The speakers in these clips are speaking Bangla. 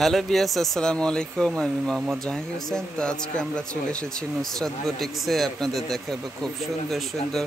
হ্যালো বিয়াস, আসসালামু আলাইকুম। আমি মোহাম্মদ জাহাঙ্গীর হোসেন। তো আজকে আমরা চলে এসেছি নুসরাত বুটিক্সে। আপনাদের দেখাবো খুব সুন্দর সুন্দর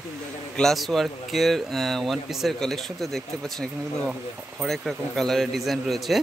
গ্লাস ওয়ার্কের ওয়ান পিসের কালেকশন তো দেখতে পাচ্ছেন, এখানে কিন্তু হরেক রকম কালারের ডিজাইন রয়েছে।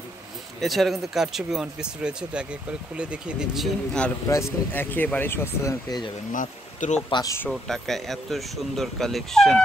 এছাড়া কিন্তু কারচুপি ওয়ান পিস রয়েছে। এক এক করে খুলে দেখিয়ে দিচ্ছি। আর প্রাইস কিন্তু একেবারেই সস্তা দামে পেয়ে যাবেন। মাত্র পাঁচশো টাকা। এত সুন্দর কালেকশন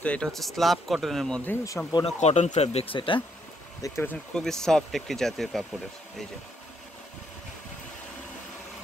তো এটা হচ্ছে স্লাব কটনের মধ্যে। সম্পূর্ণ কটন ফ্যাব্রিক্স এটা দেখতে পাচ্ছেন খুবই সফট একটি জাতীয় কাপড়ের এই যে।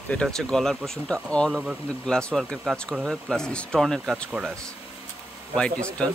তো এটা হচ্ছে গলার পোষণটা অল ওভার কিন্তু গ্লাস ওয়ার্কের কাজ করা হয় প্লাস স্টোনের কাজ করা আছে। হোয়াইট স্টোন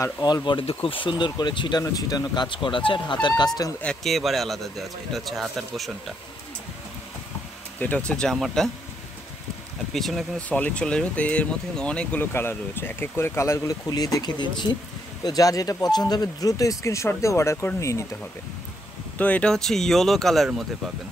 আর অল বডিতে খুব সুন্দর করে ছিটানো ছিটানো কাজ করা আছে আর হাতার কাজটা কিন্তু একেবারে আলাদা দেওয়া আছে। এটা হচ্ছে হাতার পোষণটা। তো এটা হচ্ছে জামাটা। আর পিছনে কিন্তু সলিড চলে যাবে তো এর মধ্যে কিন্তু অনেকগুলো কালার রয়েছে। এক এক করে কালারগুলো খুলিয়ে দেখে দিচ্ছি। তো যার যেটা পছন্দ হবে দ্রুত স্ক্রিনশট দিয়ে অর্ডার করে নিয়ে নিতে হবে। তো এটা হচ্ছে ইয়েলো কালারের মধ্যে পাবেন।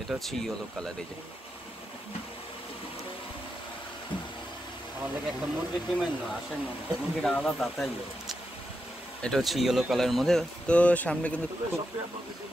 এটা হচ্ছে ইয়েলো কালার এই যে। এটা হচ্ছে ইয়েলো কালারের মধ্যে। তো সামনে কিন্তু খুব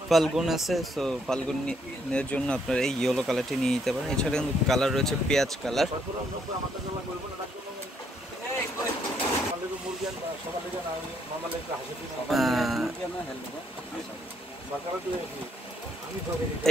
ফাল্গুন আছে সো ফাল্গুনের জন্য আপনার এই ইয়েলো কালারটি নিয়ে নিতে পারেন। এছাড়া কিন্তু কালার রয়েছে পেঁয়াজ কালার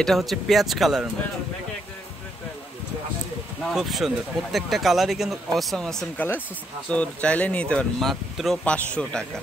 এটা হচ্ছে পেঁয়াজ কালারের মধ্যে। খুব সুন্দর। প্রত্যেকটা কালারই কিন্তু অসম অসম কালার তো চাইলে নিতে পারেন। মাত্র পাঁচশো টাকা।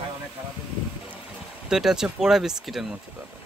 তো এটা হচ্ছে পোড়া বিস্কিটের মধ্যে পাবেন।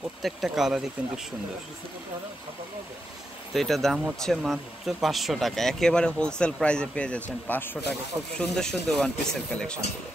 প্রত্যেকটা কালারই কিন্তু সুন্দর। তো এটা দাম হচ্ছে মাত্র পাঁচশো টাকা। একেবারে হোলসেল প্রাইসে পেয়ে যাচ্ছেন পাঁচশো টাকা। খুব সুন্দর সুন্দর ওয়ান পিসের কালেকশনগুলো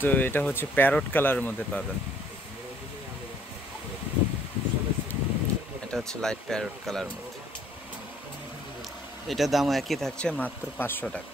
তো এটা হচ্ছে প্যারট কালারের মধ্যে পাবেন। এটা হচ্ছে লাইট প্যারট কালার মধ্যে। এটা দাম একই থাকছে মাত্র পাঁচশো টাকা।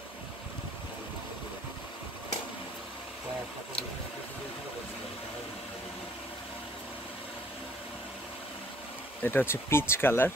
এটা হচ্ছে পিচ কালার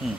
হুম।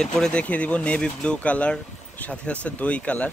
এরপরে দেখিয়ে দিব নেভি ব্লু কালার সাথে আছে দই কালার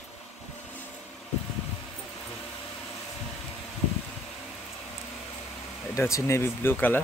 এটা হচ্ছে নেভি ব্লু কালার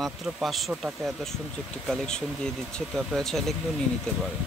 মাত্র পাঁচশো টাকা এত সুন্দর একটি কালেকশন দিয়ে দিচ্ছে, তো আপনারা চাইলে কিন্তু নিয়ে নিতে পারেন।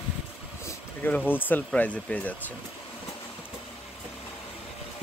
একেবারে হোলসেল প্রাইসে পেয়ে যাচ্ছেন।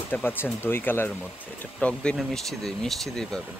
এটা পাচ্ছেন দই কালারের মধ্যে। এটা টক দই না মিষ্টি দই? মিষ্টি দই পাবেন।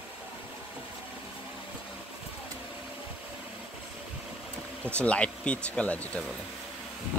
হচ্ছে লাইট পিচ কালার যেটা বলে।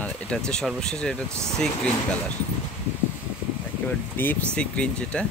আর এটা হচ্ছে সর্বশেষ, এটা হচ্ছে সি গ্রিন কালার একেবারে ডিপ সি গ্রিন যেটা।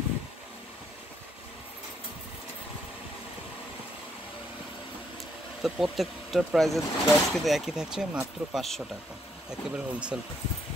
তো প্রত্যেকটা প্রাইজের প্রাইস কিন্তু একই থাকছে, মাত্র পাঁচশো টাকা, একেবারে হোলসেল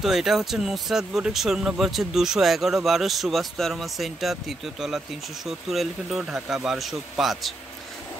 তো এটা হচ্ছে নুসরাত বুটিক, শোরুম নম্বর হচ্ছে দুশো এগারো, বারো সুবাস্ত আরমা সেন্টার তৃতীয়তলা তিনশো সত্তর এলিফেন্ট রোড ঢাকা বারোশো পাঁচ।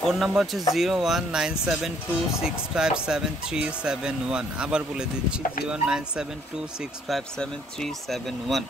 ফোন নাম্বার হচ্ছে zero one nine seven two six five seven three seven one আবার বলে দিচ্ছি zero nine seven two six five seven three seven one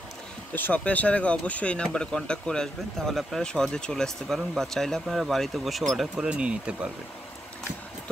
তো শপে আসার আগে অবশ্যই এই নাম্বারে কন্ট্যাক্ট করে আসবেন, তাহলে আপনারা সহজে চলে আসতে পারেন, বা চাইলে আপনারা বাড়িতে বসে অর্ডার করে নিয়ে নিতে পারবেন।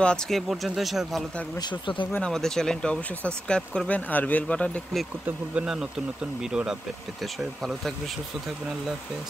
তো আজকে এ পর্যন্তই, সবাই ভালো থাকবেন, সুস্থ থাকবেন। আমাদের চ্যানেলটা অবশ্যই সাবস্ক্রাইব করবেন আর বেল বাটনটি ক্লিক করতে ভুলবেন না। নতুন নতুন ভিডিওর আপডেট পেতে সবাই ভালো থাকবেন, সুস্থ থাকবেন। আল্লাহ হাফেজ।